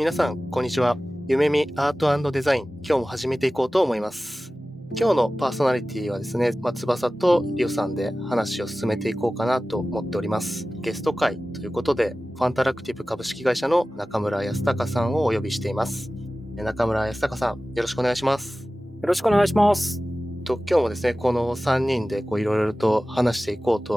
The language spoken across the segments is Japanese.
皆さん、こんにちは。夢見アートデザイン、今日も始めていこうと思います。今日のパーソナリティはですね、松葉とリオさんで話を進めていこうかなと思っております。ゲスト会ということで、ファンタラクティブ株式会社の中村康隆さんをお呼びしています。中村康隆さん、よろしくお願いします。よろしくお願いします。と今日もですね、この3人でこういろいろと話していこうと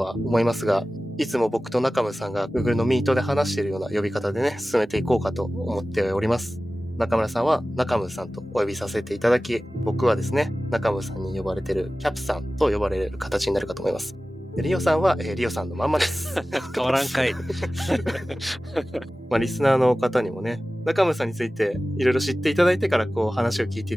は思いますが、いつも僕と中村さんが Google のミートで話しているような呼び方でね、進めていこうかと思っております。中村さんは中村さんとお呼びさせていただき、僕はですね、中村さんに呼ばれているキャプさんと呼ばれる形になるかと思います。リオさんは、えー、リオさんのまんまです。変わらんかい。まあ、リスナーの方にもね、中村さんについていろいろ知っていただいてからこう話を聞いてい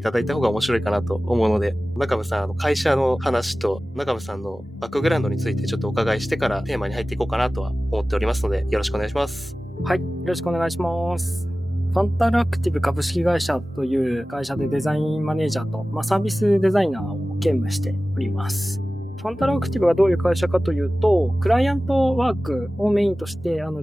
ただいた方が面白いかなと思うので、中村さん、あの会社の話と中村さんのバックグラウンドについてちょっとお伺いしてからテーマに入っていこうかなとは思っておりますので、よろしくお願いします。はい、よろしくお願いします。ファンタラクティブ株式会社という会社でデザインマネージャーと、まあ、サービスデザイナーを兼務しております。ファンタラクティブはどういう会社かというと、クライアントワークをメインとして、あの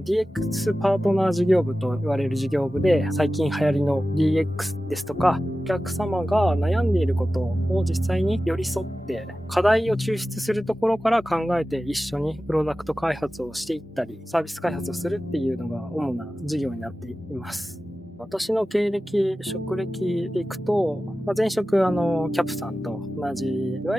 DX パートナー事業部と言われる事業部で、最近流行りの DX ですとか、お客様が悩んでいることを実際に寄り添って、課題を抽出するところから考えて一緒にプロダクト開発をしていったり、サービス開発をするっていうのが主な事業になっています。私の経歴、職歴でいくと、まあ、前職、あの、キャプさんと同じ、いわ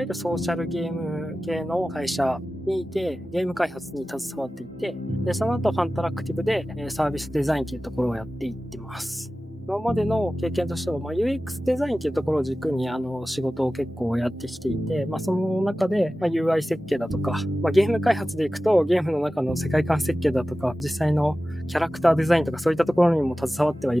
ゆるソーシャルゲーム系の会社にいて、ゲーム開発に携わっていて、で、その後ファントラクティブでサービスデザインというところをやっていってます。今までの経験としては、まあ、UX デザインっていうところを軸にあの仕事を結構やってきていて、まあ、その中で、まあ、UI 設計だとか、まあ、ゲーム開発でいくとゲームの中の世界観設計だとか、実際のキャラクターデザインとかそういったところにも携わってはい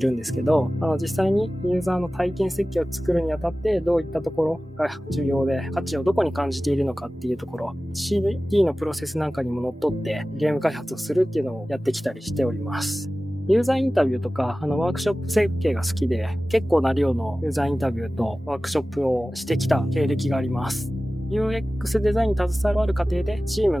るんですけど、あの実際にユーザーの体験設計を作るにあたってどういったところが重要で価値をどこに感じているのかっていうところ、CD のプロセスなんかにも乗っ取ってゲーム開発をするっていうのをやってきたりしております。ユーザーインタビューとか、あの、ワークショップ設計が好きで、結構な量のユーザーインタビューとワークショップをしてきた経歴があります。UX デザインに携わる過程で、チーム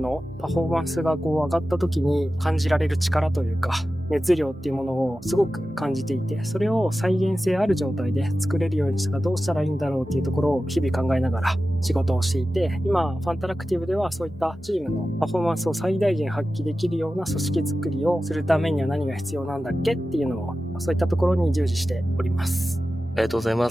のパフォーマンスがこう上がった時に感じられる力というか、熱量っていうものをすごく感じていて、それを再現性ある状態で作れるようにしたらどうしたらいいんだろうっていうところを日々考えながら仕事をしていて、今、ファンタラクティブではそういったチームのパフォーマンスを最大限発揮できるような組織づくりをするためには何が必要なんだっけっていうのを、そういったところに従事しております。ありがとうございま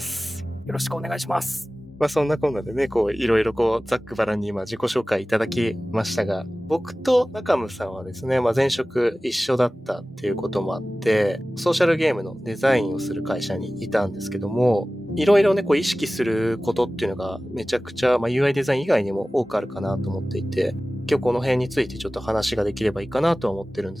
す。よろしくお願いします。まあそんなこんなでね、こういろいろこうざっくばらんに今自己紹介いただきましたが、僕と中村さんはですね、まあ前職一緒だったっていうこともあって、ソーシャルゲームのデザインをする会社にいたんですけども、いろいろね、こう意識することっていうのがめちゃくちゃ、まあ UI デザイン以外にも多くあるかなと思っていて、今日この辺についてちょっと話ができればいいかなとは思ってるんで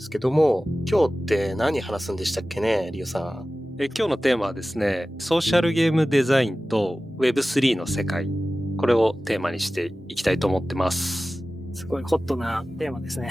すけども、今日って何話すんでしたっけね、リオさん。え今日のテーマはですね、ソーシャルゲームデザインと Web3 の世界。これをテーマにしていきたいと思ってます。すごいホットなテーマですね。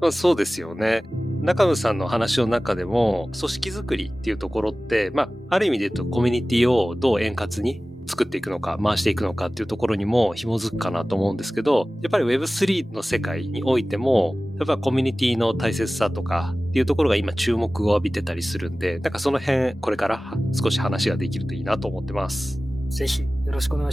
まあ、そうですよね。中野さんの話の中でも、組織づくりっていうところって、まあ、ある意味で言うとコミュニティをどう円滑に作っていくのか、回していくのかっていうところにも紐づくかなと思うんですけど、やっぱり Web3 の世界においても、やっぱコミュニティの大切さとかっていうところが今注目を浴びてたりするんで、なんかその辺これから少し話ができるといいなと思ってます。ぜひよろしくお願い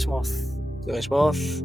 します。お願いします。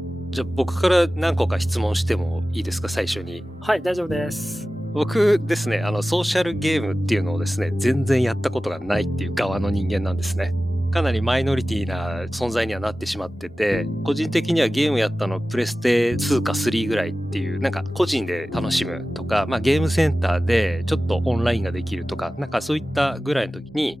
じゃあ僕から何個か質問してもいいですか、最初に。はい、大丈夫です。僕ですね、あの、ソーシャルゲームっていうのをですね、全然やったことがないっていう側の人間なんですね。かなりマイノリティな存在にはなってしまってて、個人的にはゲームやったのプレステ2か3ぐらいっていう、なんか個人で楽しむとか、まあゲームセンターでちょっとオンラインができるとか、なんかそういったぐらいの時に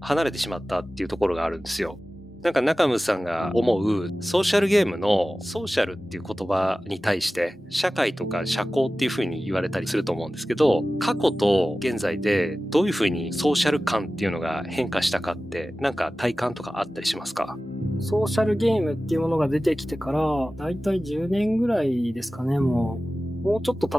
離れてしまったっていうところがあるんですよ。なんか中村さんが思うソーシャルゲームのソーシャルっていう言葉に対して社会とか社交っていうふうに言われたりすると思うんですけど過去と現在でどういうふうにソーシャル感っていうのが変化したかってなんか体感とかあったりしますか？ソーシャルゲームっていうものが出てきてからだいたい10年ぐらいですかねもう。もうちょっと経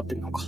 ってるのか。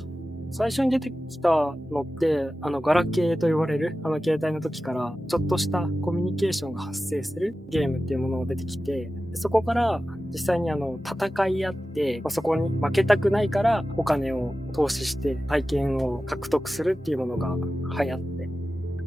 最初に出てきたのって、あの、ガラケーと呼ばれる、あの、携帯の時から、ちょっとしたコミュニケーションが発生するゲームっていうものが出てきて、そこから、実際にあの、戦い合って、まあ、そこに負けたくないから、お金を投資して体験を獲得するっていうものが流行って、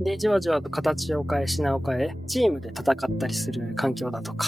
で、じわじわと形を変え、品を変え、チームで戦ったりする環境だとか、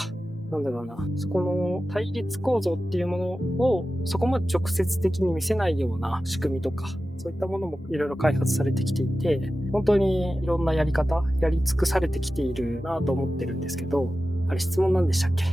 なんだろうな、そこの対立構造っていうものをそこまで直接的に見せないような仕組みとか、そういったものもいろいろ開発されてきていて、本当にいろんなやり方、やり尽くされてきているなと思ってるんですけど、あれ質問なんでしたっけ？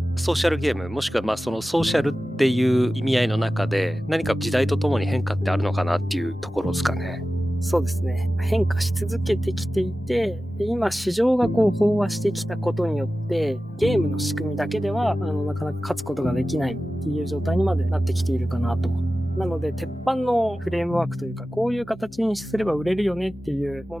ソーシャルゲームもしくはまあそのソーシャルっていう意味合いの中で何か時代とともに変化ってあるのかなっていうところですかね。そうですね。変化し続けてきていて、で今市場がこう飽和してきたことによって、ゲームの仕組みだけでは、あの、なかなか勝つことができないっていう状態にまでなってきているかなと。なので、鉄板のフレームワークというか、こういう形にすれば売れるよねっていうも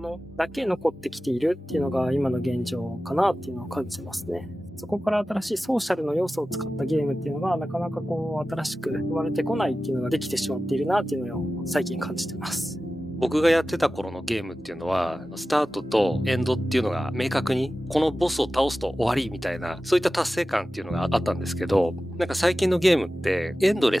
のだけ残ってきているっていうのが今の現状かなっていうのを感じてますね。そこから新しいソーシャルの要素を使ったゲームっていうのがなかなかこう新しく生まれてこないっていうのができてしまっているなっていうのを最近感じてます。僕がやってた頃のゲームっていうのは、スタートとエンドっていうのが明確に、このボスを倒すと終わりみたいな、そういった達成感っていうのがあったんですけど、なんか最近のゲームってエンドレ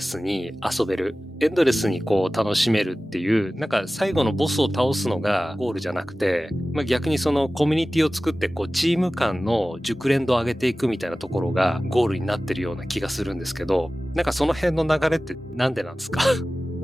スに遊べる。エンドレスにこう楽しめるっていう、なんか最後のボスを倒すのがゴールじゃなくて、まあ、逆にそのコミュニティを作ってこうチーム間の熟練度を上げていくみたいなところがゴールになってるような気がするんですけど、なんかその辺の流れってなんでなんですか？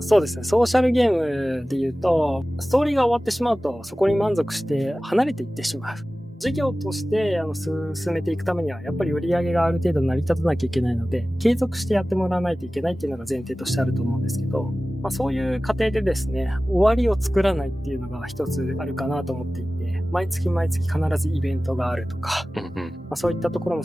そうですね。ソーシャルゲームで言うと、ストーリーが終わってしまうと、そこに満足して離れていってしまう。事業としてあの進めていくためには、やっぱり売り上げがある程度成り立たなきゃいけないので、継続してやってもらわないといけないっていうのが前提としてあると思うんですけど、まあ、そういう過程でですね、終わりを作らないっていうのが一つあるかなと思っていて、毎月毎月必ずイベントがあるとか、まあ、そういったところも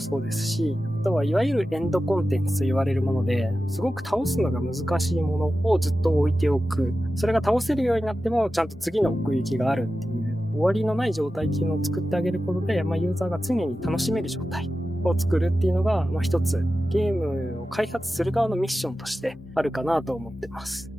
そうですし、あとはいわゆるエンドコンテンツと言われるもので、すごく倒すのが難しいものをずっと置いておく。それが倒せるようになっても、ちゃんと次の奥行きがあるっていう終わりのない状態っていうのを作ってあげることで、まあ、ユーザーが常に楽しめる状態を作るっていうのが、まあ、一つゲームを開発する側のミッションとしてあるかなと思ってます。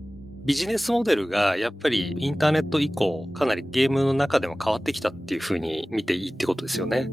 ビジネスモデルがやっぱりインターネット以降かなりゲームの中でも変わってきたっていうふうに見ていいってことですよね。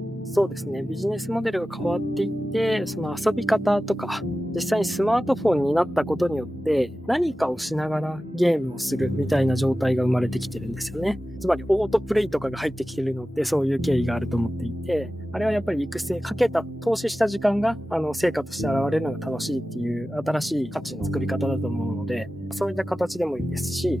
そうですね。ビジネスモデルが変わっていって、その遊び方とか、実際にスマートフォンになったことによって、何かをしながらゲームをするみたいな状態が生まれてきてるんですよね。つまり、オートプレイとかが入ってきてるのってそういう経緯があると思っていて、あれはやっぱり育成、かけた、投資した時間が、あの、成果として現れるのが楽しいっていう新しい価値の作り方だと思うので、そういった形でもいいですし、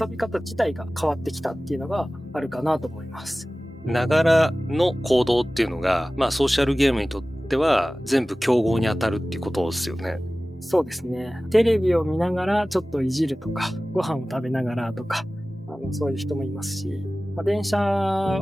遊び方自体が変わってきたっていうのがあるかなと思います。ながらの行動っていうのが、まあソーシャルゲームにとっては全部競合に当たるっていうことですよね。そうですね。テレビを見ながらちょっといじるとか、ご飯を食べながらとか、あのそういう人もいますし、まあ、電車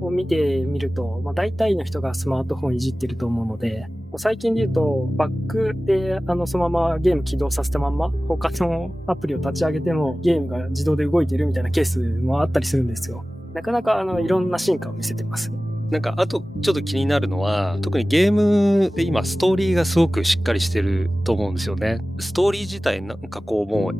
を見てみると、まあ、大体の人がスマートフォンいじってると思うので、最近で言うと、バックで、あの、そのままゲーム起動させたまんま、他のアプリを立ち上げても、ゲームが自動で動いてるみたいなケースもあったりするんですよ。なかなかあのいろんな進化を見せてます。なんか、あと、ちょっと気になるのは、特にゲームで今、ストーリーがすごくしっかりしてると思うんですよね。ストーリー自体なんかこう、もう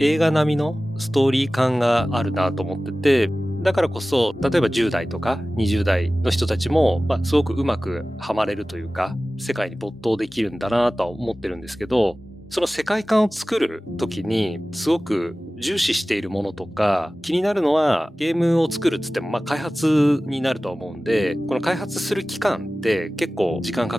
映画並みのストーリー感があるなと思ってて、だからこそ、例えば10代とか20代の人たちも、まあ、すごくうまくはまれるというか、世界に没頭できるんだなとは思ってるんですけど、その世界観を作るときに、すごく重視しているものとか、気になるのはゲームを作るっつっても、まあ開発になると思うんで、この開発する期間って結構時間か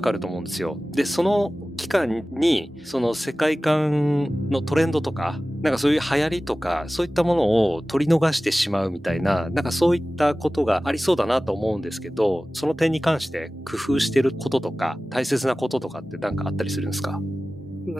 かると思うんですよ。で、その期間に、その世界観のトレンドとか、なんかそういう流行りとか、そういったものを取り逃してしまうみたいな、なんかそういったことがありそうだなと思うんですけど、その点に関して工夫してることとか、大切なこととかって何かあったりするんですか？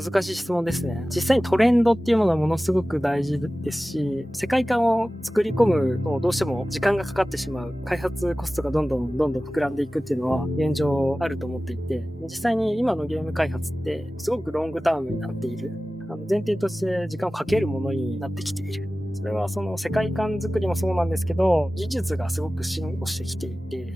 難しい質問ですね。実際にトレンドっていうものはものすごく大事ですし、世界観を作り込むとどうしても時間がかかってしまう。開発コストがどんどんどんどん膨らんでいくっていうのは現状あると思っていて、実際に今のゲーム開発ってすごくロングタームになっている。あの前提として時間をかけるものになってきている。それはその世界観作りもそうなんですけど、技術がすごく進歩してきていて、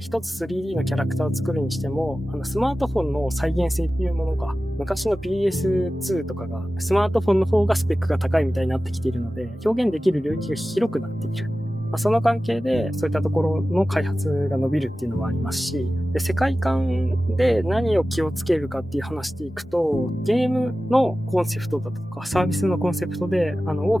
一つ 3D のキャラクターを作るにしても、あのスマートフォンの再現性っていうものが、昔の PS2 とかが、スマートフォンの方がスペックが高いみたいになってきているので、表現できる領域が広くなっている。まあ、その関係で、そういったところの開発が伸びるっていうのもありますし、で世界観で何を気をつけるかっていう話でいくと、ゲームのコンセプトだとか、サービスのコンセプトで、あの、大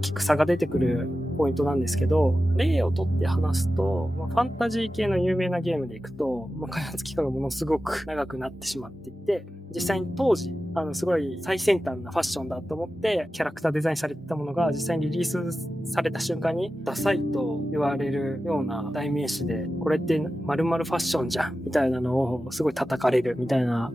きく差が出てくるポイントなんですけど、例をとって話すと、まあ、ファンタジー系の有名なゲームでいくと、まあ、開発期間がものすごく長くなってしまっていて、実際に当時、あの、すごい最先端なファッションだと思って、キャラクターデザインされてたものが、実際にリリースされた瞬間に、ダサいと言われるような代名詞で、これって〇〇ファッションじゃん、みたいなのをすごい叩かれるみたいな、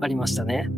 ありましたね。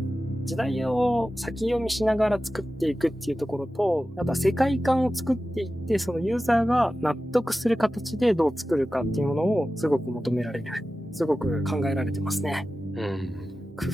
時代を先読みしながら作っていくっていうところと、あとは世界観を作っていって、そのユーザーが納得する形でどう作るかっていうものをすごく求められる。すごく考えられてますね。うん。工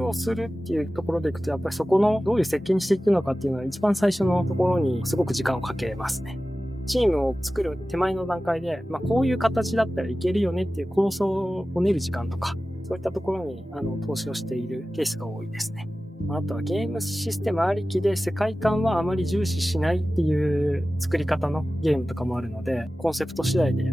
夫をするっていうところでいくと、やっぱりそこのどういう設計にしていくのかっていうのは一番最初のところにすごく時間をかけますね。チームを作る手前の段階で、まあ、こういう形だったらいけるよねっていう構想を練る時間とか、そういったところにあの投資をしているケースが多いですね。あとはゲームシステムありきで世界観はあまり重視しないっていう作り方のゲームとかもあるので、コンセプト次第で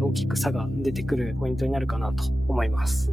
大きく差が出てくるポイントになるかなと思います。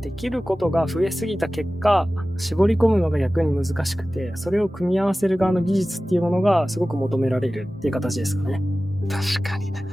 できることが増えすぎた結果、絞り込むのが逆に難しくて、それを組み合わせる側の技術っていうものがすごく求められるっていう形ですかね。確かにね。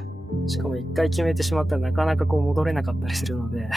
しかも一回決めてしまったらなかなかこう戻れなかったりするので、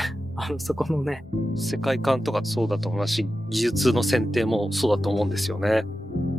あの、そこのね。世界観とかそうだと思うし、技術の選定もそうだと思うんですよね。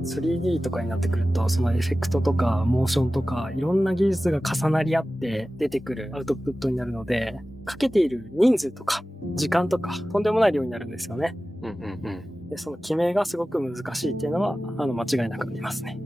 3D とかになってくると、そのエフェクトとか、モーションとか、いろんな技術が重なり合って出てくるアウトプットになるので、かけている人数とか、時間とか、とんでもない量になるんですよね。うんうんうん。で、その決めがすごく難しいっていうのは、あの、間違いなくありますね。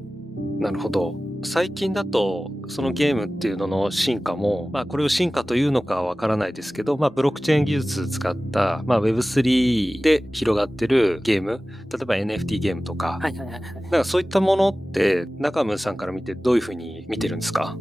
なるほど。最近だと、そのゲームっていうのの進化も、まあこれを進化というのかわからないですけど、まあブロックチェーン技術使った、まあ Web3 で広がってるゲーム、例えば NFT ゲームとか、はいはいはい。なんかそういったものって、中村さんから見てどういうふうに見てるんですか？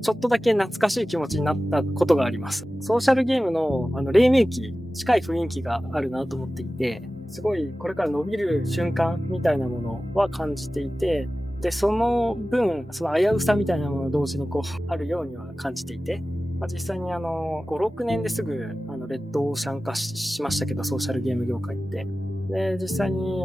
ちょっとだけ懐かしい気持ちになったことがあります。ソーシャルゲームのあの黎明期、近い雰囲気があるなと思っていて、すごいこれから伸びる瞬間みたいなものは感じていて、で、その分、その危うさみたいなものを同時にこう、あるようには感じていて、まあ、実際にあの、5、6年ですぐ、あの、レッドオーシャン化しましたけど、ソーシャルゲーム業界って。で、実際に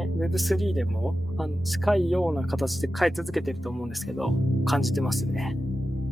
Web3 でも、あの、近いような形で変え続けてると思うんですけど、感じてますね。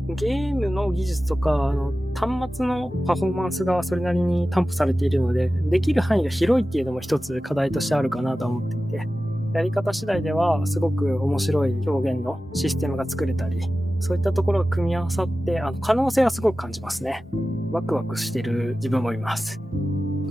ゲームの技術とか、あの、端末のパフォーマンスがそれなりに担保されているので、できる範囲が広いっていうのも一つ課題としてあるかなと思っていて、やり方次第ではすごく面白い表現のシステムが作れたり、そういったところが組み合わさって、あの、可能性はすごく感じますね。ワクワクしてる自分もいます。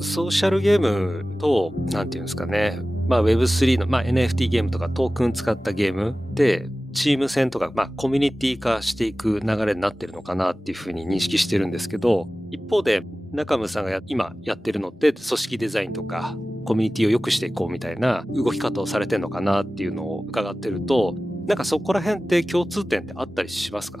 ソーシャルゲームと、なんていうんですかね。まあ Web3 の、まあ NFT ゲームとかトークン使ったゲームで、チーム戦とか、まあコミュニティ化していく流れになってるのかなっていうふうに認識してるんですけど、一方で中村さんが今やってるのって組織デザインとかコミュニティを良くしていこうみたいな動き方をされてるのかなっていうのを伺ってると、なんかそこら辺って共通点ってあったりしますか？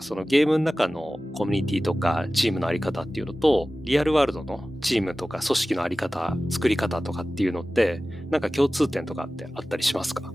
そのゲームの中のコミュニティとかチームのあり方っていうのと、リアルワールドのチームとか組織のあり方、作り方とかっていうのって、なんか共通点とかってあったりしますか？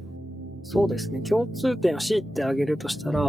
そうですね。共通点を強いてあげるとしたら、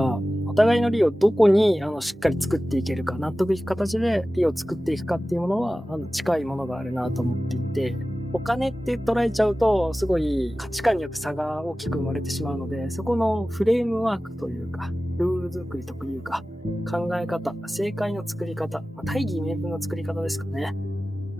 お互いの利をどこにあのしっかり作っていけるか、納得いく形で利を作っていくかっていうものは、あの近いものがあるなと思っていて、お金って捉えちゃうと、すごい価値観によって差が大きく生まれてしまうので、そこのフレームワークというか、ルール作りというか、考え方、正解の作り方、まあ、大義名分の作り方ですかね。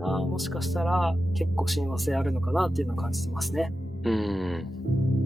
あもしかしたら結構親和性あるのかなっていうのを感じてますね。うん。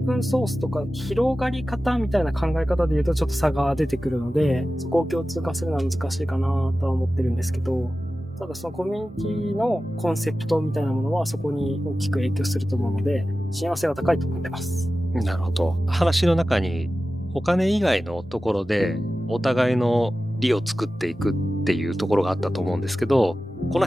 オープンソースとか広がり方みたいな考え方で言うとちょっと差が出てくるので、そこを共通化するのは難しいかなとは思ってるんですけど、ただそのコミュニティのコンセプトみたいなものはそこに大きく影響すると思うので、親和性は高いと思ってます。なるほど。話の中にお金以外のところでお互いの利を作っていくっていうところがあったと思うんですけど、この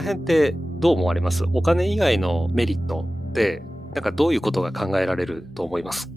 辺ってどう思われます？お金以外のメリットってなんかどういうことが考えられると思います？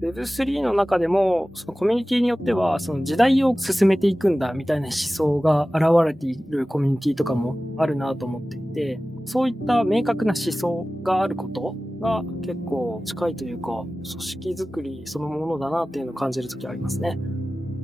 Web3 の中でも、そのコミュニティによっては、その時代を進めていくんだみたいな思想が現れているコミュニティとかもあるなと思っていて、そういった明確な思想があることが結構近いというか、組織づくりそのものだなっていうのを感じるときありますね。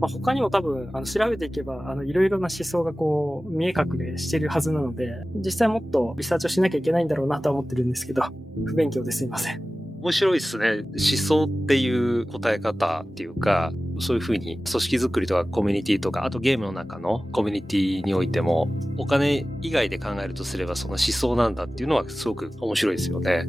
まあ、他にも多分、あの、調べていけば、あの、いろいろな思想がこう、見え隠れしてるはずなので、実際もっとリサーチをしなきゃいけないんだろうなとは思ってるんですけど、不勉強ですいません。面白いですね。思想っていう答え方っていうか、そういうふうに組織づくりとかコミュニティとか、あとゲームの中のコミュニティにおいても、お金以外で考えるとすればその思想なんだっていうのはすごく面白いですよね。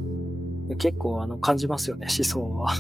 結構あの感じますよね、思想は。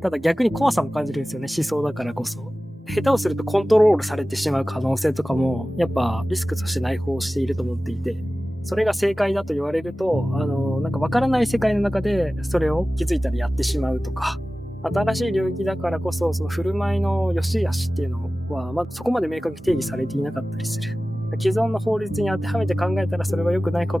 ただ逆に怖さも感じるんですよね、思想だからこそ。下手をするとコントロールされてしまう可能性とかも、やっぱリスクとして内包していると思っていて、それが正解だと言われると、あの、なんかわからない世界の中でそれを気づいたらやってしまうとか、新しい領域だからこそ、その振る舞いの良し悪しっていうのは、まあ、そこまで明確に定義されていなかったりする。既存の法律に当てはめて考えたらそれは良くないこ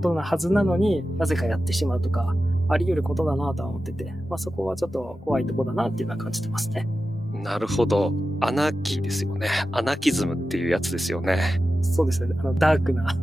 となはずなのになぜかやってしまうとか、あり得ることだなとは思ってて、まあそこはちょっと怖いとこだなっていうのは感じてますね。なるほど。アナキーですよね。アナキズムっていうやつですよね。そうですね。あの、ダークな。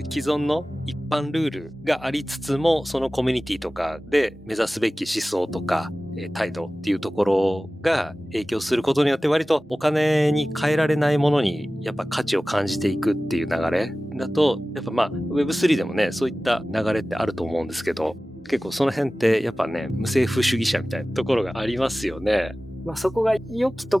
既存の一般ルールがありつつも、そのコミュニティとかで目指すべき思想とか、態度っていうところが影響することによって割とお金に変えられないものにやっぱ価値を感じていくっていう流れだと、やっぱまあ Web3 でもね、そういった流れってあると思うんですけど、結構その辺ってやっぱね、無政府主義者みたいなところがありますよね。まあそこが良きと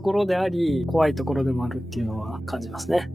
ころであり、怖いところでもあるっていうのは感じますね。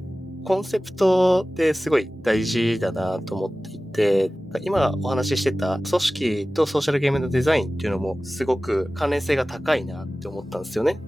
コンセプトってすごい大事だなと思っていて、今お話ししてた組織とソーシャルゲームのデザインっていうのもすごく関連性が高いなって思ったんですよね。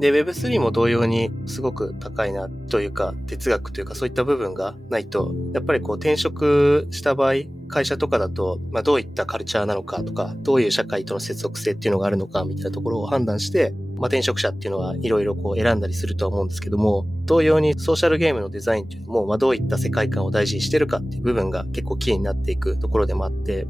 で、Web3 も同様にすごく高いなというか、哲学というかそういった部分がないと、やっぱりこう転職した場合、会社とかだと、まあどういったカルチャーなのかとか、どういう社会との接続性っていうのがあるのかみたいなところを判断して、まあ転職者っていうのはいろいろこう選んだりするとは思うんですけども、同様にソーシャルゲームのデザインっていうのも、まあどういった世界観を大事にしてるかっていう部分が結構キーになっていくところでもあって、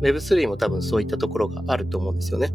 Web3 も多分そういったところがあると思うんですよね。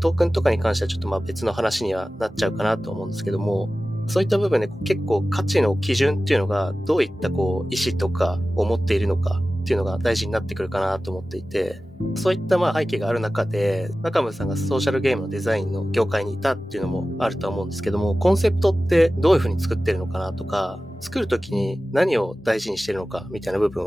トークンとかに関してはちょっとまあ別の話にはなっちゃうかなと思うんですけども、そういった部分で結構価値の基準っていうのがどういったこう意思とかを持っているのかっていうのが大事になってくるかなと思っていて、そういったまあ背景がある中で、中村さんがソーシャルゲームのデザインの業界にいたっていうのもあると思うんですけども、コンセプトってどういうふうに作ってるのかなとか、作るときに何を大事にしてるのかみたいな部分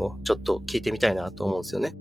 をちょっと聞いてみたいなと思うんですよね。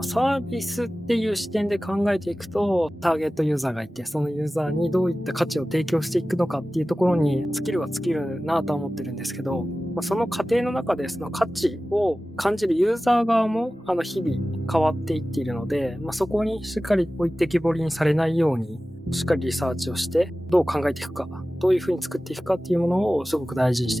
サービスっていう視点で考えていくと、ターゲットユーザーがいて、そのユーザーにどういった価値を提供していくのかっていうところに尽きるは尽きるなとは思ってるんですけど、その過程の中でその価値を感じるユーザー側もあの日々変わっていっているので、ま、そこにしっかり置いてきぼりにされないように、しっかりリサーチをして、どう考えていくか、どういうふうに作っていくかっていうものをすごく大事にし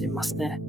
ていますね。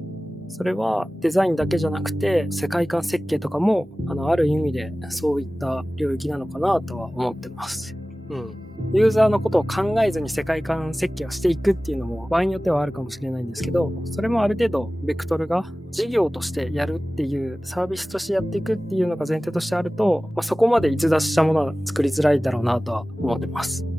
それはデザインだけじゃなくて、世界観設計とかも、あの、ある意味でそういった領域なのかなとは思ってます。うん。ユーザーのことを考えずに世界観設計をしていくっていうのも場合によってはあるかもしれないんですけど、それもある程度ベクトルが事業としてやるっていうサービスとしてやっていくっていうのが前提としてあると、まあ、そこまで逸脱したものは作りづらいだろうなとは思ってます。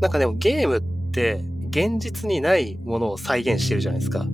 なんかでもゲームって現実にないものを再現してるじゃないですか。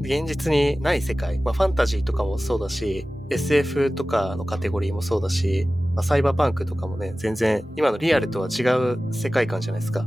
現実にない世界、まあ、ファンタジーとかもそうだし、SF とかのカテゴリーもそうだし、まあ、サイバーパンクとかもね、全然今のリアルとは違う世界観じゃないですか。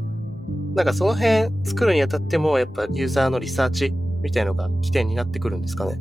なんかその辺作るにあたっても、やっぱユーザーのリサーチみたいのが起点になってくるんですかね。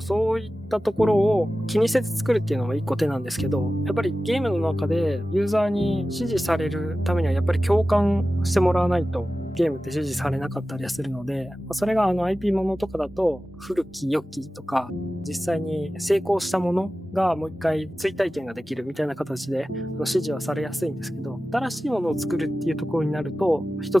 そういったところを気にせず作るっていうのも一個手なんですけど、やっぱりゲームの中でユーザーに支持されるためにはやっぱり共感してもらわないとゲームって支持されなかったりするので、それがあの IP ものとかだと、古き良きとか、実際に成功したものがもう一回追体験ができるみたいな形で支持はされやすいんですけど、新しいものを作るっていうところになると、一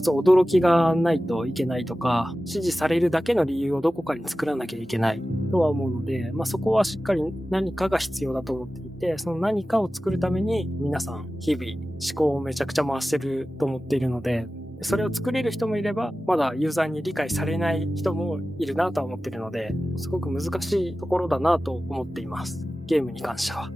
つ驚きがないといけないとか、支持されるだけの理由をどこかに作らなきゃいけないとは思うので、まあ、そこはしっかり何かが必要だと思っていて、その何かを作るために皆さん日々思考をめちゃくちゃ回してると思っているので、それを作れる人もいれば、まだユーザーに理解されない人もいるなとは思ってるので、すごく難しいところだなと思っています。ゲームに関しては。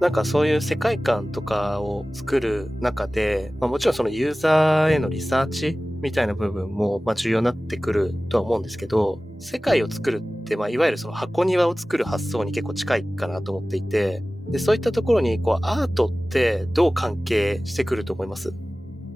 なんかそういう世界観とかを作る中で、まあ、もちろんそのユーザーへのリサーチみたいな部分も、ま、重要になってくるとは思うんですけど、世界を作るって、まあ、いわゆるその箱庭を作る発想に結構近いかなと思っていて、で、そういったところに、こう、アートってどう関係してくると思います？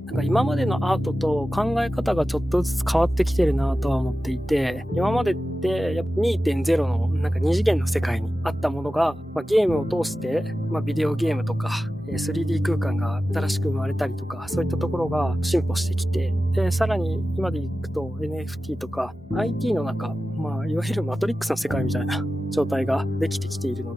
なんか今までのアートと考え方がちょっとずつ変わってきてるなとは思っていて、今までってやっぱ2.0のなんか2次元の世界にあったものが、まあ、ゲームを通して、まあ、ビデオゲームとか 3D 空間が新しく生まれたりとか、そういったところが進歩してきて、で、さらに今で行くと NFT とか IT の中、まあ、いわゆるマトリックスの世界みたいな 状態ができてきているの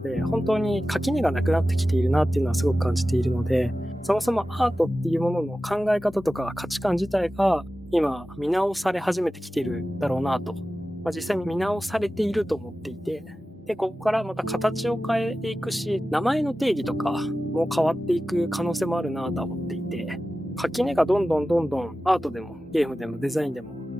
で、本当に垣根がなくなってきているなっていうのはすごく感じているので、そもそもアートっていうものの考え方とか価値観自体が今見直され始めてきてるだろうなと。まあ、実際に見直されていると思っていて、で、ここからまた形を変えていくし、名前の定義とかも変わっていく可能性もあるなと思っていて、垣根がどんどんどんどんアートでもゲームでもデザインでも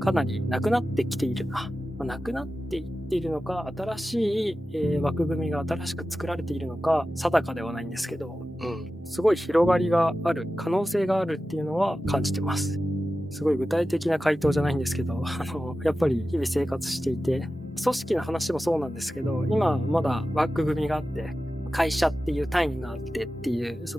かなりなくなってきているな。まあ、なくなっていっているのか、新しい、えー、枠組みが新しく作られているのか、定かではないんですけど、うん、すごい広がりがある、可能性があるっていうのは感じてます。すごい具体的な回答じゃないんですけど、あの、やっぱり日々生活していて、組織の話もそうなんですけど、今まだ枠組みがあって、会社っていう単位があってっていう、そ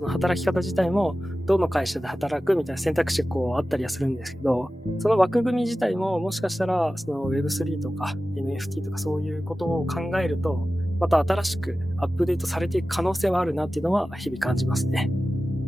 の働き方自体も、どの会社で働くみたいな選択肢がこうあったりはするんですけど、その枠組み自体ももしかしたら、その Web3 とか NFT とかそういうことを考えると、また新しくアップデートされていく可能性はあるなっていうのは日々感じますね。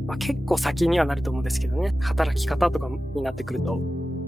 まあ、結構先にはなると思うんですけどね。働き方とかになってくると。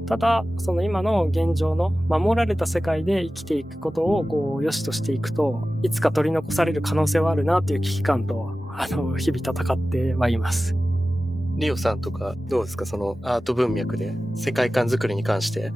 ただ、その今の現状の守られた世界で生きていくことをこう良しとしていくと、いつか取り残される可能性はあるなっていう危機感と、あの、日々戦ってはいます。リオさんとかどうですか？そのアート文脈で世界観作りに関して。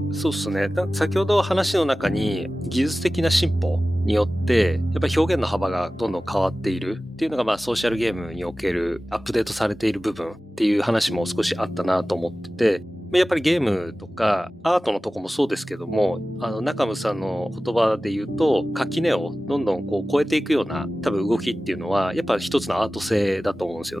そうっすね。先ほど話の中に技術的な進歩によって、やっぱり表現の幅がどんどん変わっているっていうのが、まあソーシャルゲームにおけるアップデートされている部分っていう話も少しあったなと思ってて、やっぱりゲームとかアートのとこもそうですけども、あの、中村さんの言葉で言うと、垣根をどんどんこう超えていくような多分動きっていうのは、やっぱ一つのアート性だと思うんですよ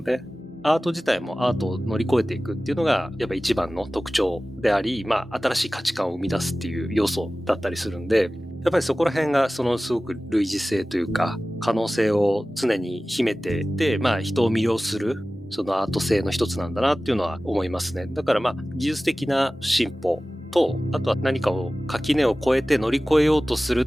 ね。アート自体もアートを乗り越えていくっていうのが、やっぱ一番の特徴であり、まあ、新しい価値観を生み出すっていう要素だったりするんで、やっぱりそこら辺がそのすごく類似性というか、可能性を常に秘めてて、まあ人を魅了するそのアート性の一つなんだなっていうのは思いますね。だからまあ、技術的な進歩と、あとは何かを垣根を越えて乗り越えようとするっ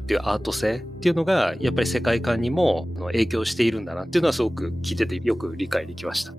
ていうアート性っていうのが、やっぱり世界観にも影響しているんだなっていうのはすごく聞いててよく理解できました。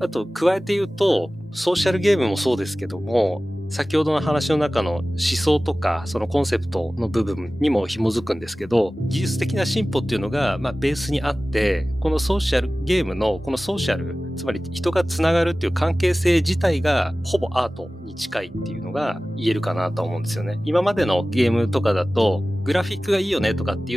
あと、加えて言うと、ソーシャルゲームもそうですけども、先ほどの話の中の思想とか、そのコンセプトの部分にも紐づくんですけど、技術的な進歩っていうのが、まあ、ベースにあって、このソーシャル、ゲームのこのソーシャル、つまり人がつながるっていう関係性自体が、ほぼアートに近いっていうのが言えるかなと思うんですよね。今までのゲームとかだと、グラフィックがいいよねとかってい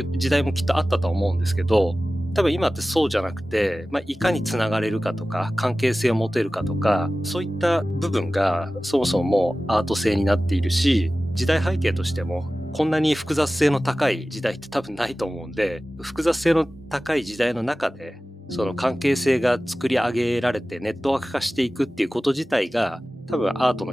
う時代もきっとあったと思うんですけど、多分今ってそうじゃなくて、まあ、いかにつながれるかとか、関係性を持てるかとか、そういった部分がそもそもアート性になっているし、時代背景としても、こんなに複雑性の高い時代って多分ないと思うんで、複雑性の高い時代の中で、その関係性が作り上げられてネットワーク化していくっていうこと自体が、多分アートの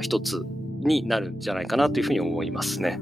一つになるんじゃないかなというふうに思いますね。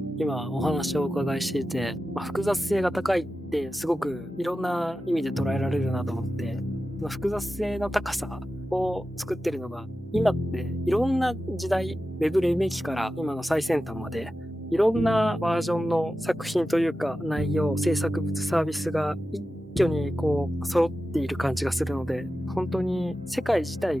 今お話をお伺いしていて、まあ、複雑性が高いってすごくいろんな意味で捉えられるなと思って、その複雑性の高さを作ってるのが、今っていろんな時代、ウェブ黎明期から今の最先端まで、いろんなバージョンの作品というか内容、制作物、サービスが一挙にこう揃っている感じがするので、本当に世界自体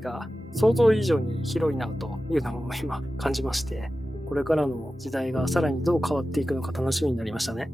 が想像以上に広いなというのも今感じまして、これからの時代がさらにどう変わっていくのか楽しみになりましたね。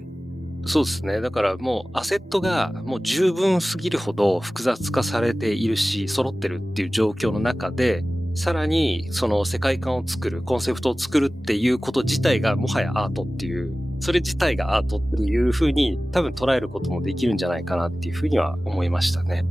そうですね。だからもうアセットがもう十分すぎるほど複雑化されているし、揃ってるっていう状況の中で、さらにその世界観を作る、コンセプトを作るっていうこと自体がもはやアートっていう、それ自体がアートっていうふうに多分捉えることもできるんじゃないかなっていうふうには思いましたね。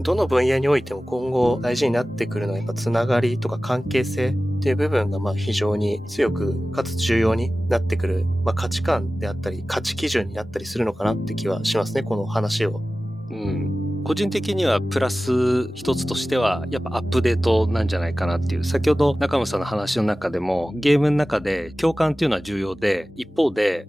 どの分野においても今後大事になってくるのはやっぱつながりとか関係性っていう部分がまあ非常に強くかつ重要になってくる、まあ、価値観であったり価値基準になったりするのかなって気はしますね、この話を。うん。個人的にはプラス一つとしては、やっぱアップデートなんじゃないかなっていう。先ほど中村さんの話の中でも、ゲームの中で共感っていうのは重要で、一方で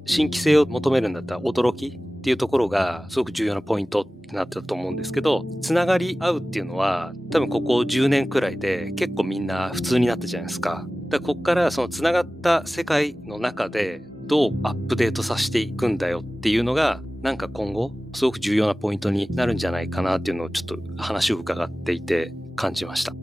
新規性を求めるんだったら驚きっていうところがすごく重要なポイントってなってたと思うんですけど、つながり合うっていうのは多分ここ10年くらいで結構みんな普通になったじゃないですか。だからここからそのつながった世界の中でどうアップデートさせていくんだよっていうのがなんか今後すごく重要なポイントになるんじゃないかなっていうのをちょっと話を伺っていて感じました。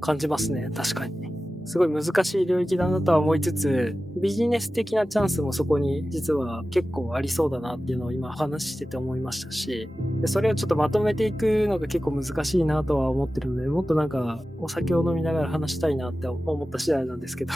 感じますね。確かに。すごい難しい領域だなとは思いつつ、ビジネス的なチャンスもそこに実は結構ありそうだなっていうのを今話してて思いましたし、でそれをちょっとまとめていくのが結構難しいなとは思ってるので、もっとなんかお酒を飲みながら話したいなって思った次第なんですけど。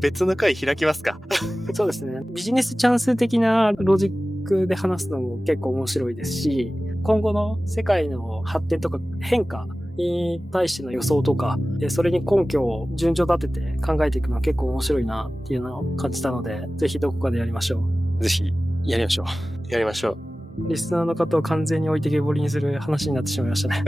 別の回開きますか？そうですね。ビジネスチャンス的なロジックで話すのも結構面白いですし、今後の世界の発展とか変化に対しての予想とか、それに根拠を順序立てて考えていくのは結構面白いなっていうのを感じたので、ぜひどこかでやりましょう。ぜひ、やりましょう。やりましょう。リスナーの方を完全に置いてけぼりにする話になってしまいましたね。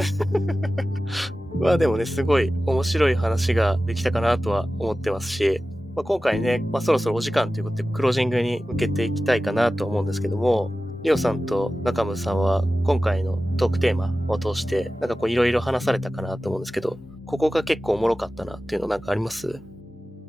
まあでもね、すごい面白い話ができたかなとは思ってますし、まあ、今回ね、まあ、そろそろお時間ということでクロージングに向けていきたいかなと思うんですけども、リオさんと中村さんは今回のトークテーマを通して、なんかこういろいろ話されたかなと思うんですけど、ここが結構おもろかったなっていうのなんかあります？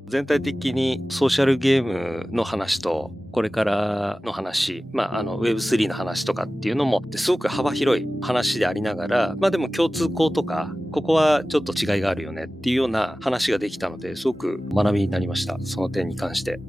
全体的にソーシャルゲームの話と、これからの話、まあ、あの Web3 の話とかっていうのも、すごく幅広い話でありながら、まあでも共通項とか、ここはちょっと違いがあるよねっていうような話ができたので、すごく学びになりました。その点に関して。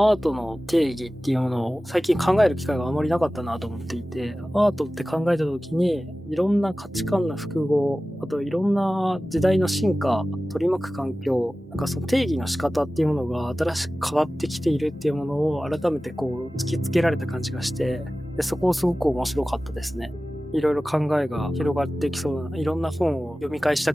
アートの定義っていうものを最近考える機会があまりなかったなと思っていて、アートって考えた時に、いろんな価値観の複合、あといろんな時代の進化、取り巻く環境、なんかその定義の仕方っていうものが新しく変わってきているっていうものを改めてこう突きつけられた感じがして、でそこをすごく面白かったですね。いろいろ考えが広がってきそうな、いろんな本を読み返した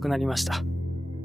くなりました。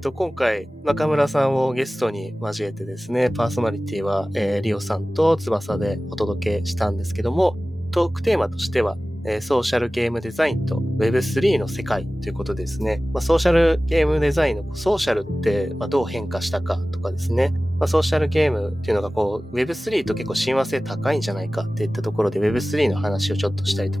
と、今回、中村さんをゲストに交えてですね、パーソナリティは、えー、リオさんと翼でお届けしたんですけども、トークテーマとしては、えー、ソーシャルゲームデザインと Web3 の世界ということですね。まあ、ソーシャルゲームデザインのソーシャルって、まあ、どう変化したかとかですね。まあ、ソーシャルゲームっていうのがこう Web3 と結構親和性高いんじゃないかっていったところで Web3 の話をちょっとしたりと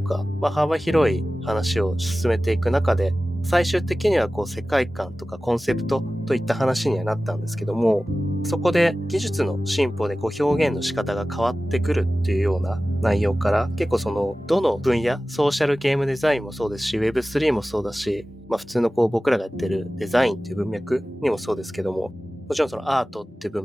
か、まあ、幅広い話を進めていく中で、最終的にはこう世界観とかコンセプトといった話にはなったんですけども、そこで技術の進歩でこう表現の仕方が変わってくるっていうような内容から結構そのどの分野、ソーシャルゲームデザインもそうですし、Web3 もそうだし、まあ普通のこう僕らがやってるデザインっていう文脈にもそうですけども、もちろんそのアートって文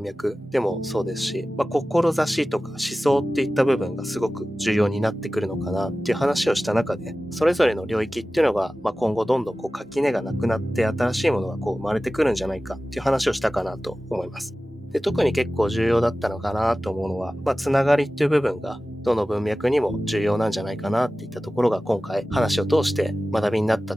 脈でもそうですし、まあ、志とか思想っていった部分がすごく重要になってくるのかなっていう話をした中で、それぞれの領域っていうのが、まあ、今後どんどんこう垣根がなくなって新しいものがこう生まれてくるんじゃないかっていう話をしたかなと思います。で特に結構重要だったのかなと思うのは、まあ、つながりっていう部分がどの文脈にも重要なんじゃないかなっていったところが今回話を通して学びになった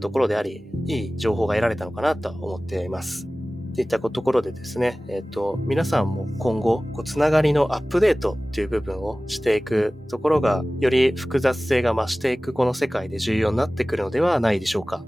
ところであり、いい情報が得られたのかなと思っています。っていったところでですね、えっ、ー、と、皆さんも今後、こう、つながりのアップデートっていう部分をしていくところが、より複雑性が増していくこの世界で重要になってくるのではないでしょうか。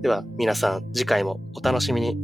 では、皆さん、次回もお楽しみに。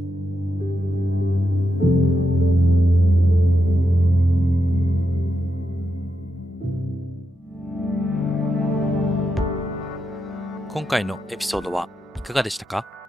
今回のエピソードはいかがでしたか？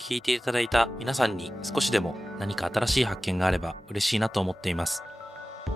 聞いていただいた皆さんに少しでも何か新しい発見があれば嬉しいなと思っています。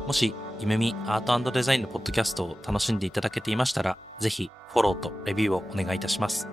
もし、夢見アートデザインのポッドキャストを楽しんでいただけていましたら、ぜひフォローとレビューをお願いいたします。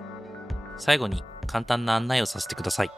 最後に簡単な案内をさせてください。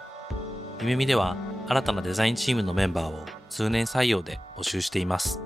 夢見では新たなデザインチームのメンバーを通年採用で募集しています。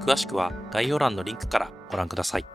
詳しくは概要欄のリンクからご覧ください。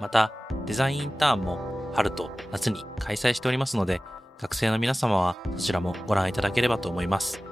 また、デザインインターンも春と夏に開催しておりますので、学生の皆様はそちらもご覧いただければと思います。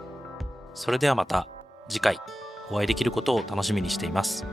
それではまた次回お会いできることを楽しみにしています。